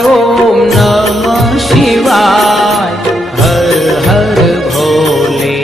ॐ नमः शिवाय। हर हर भोले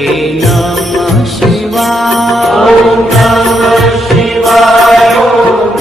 नमः शिवाय। ॐ नमः शिवाय ॐ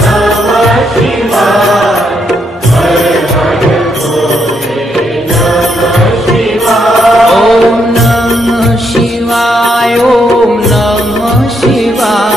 नमः शिवाय। हर हर भोले नमः शिवाय ॐ नमः शिवाय ॐ नमः शिवाय।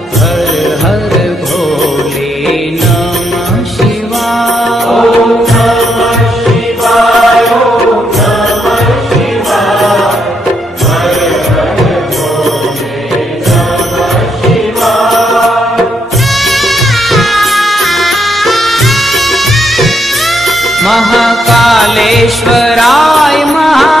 महाकालेश्वराय महा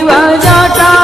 शिव जाटा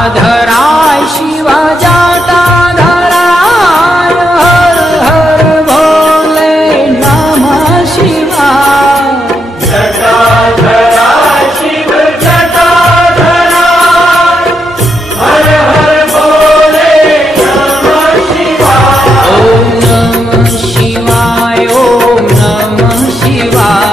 राधा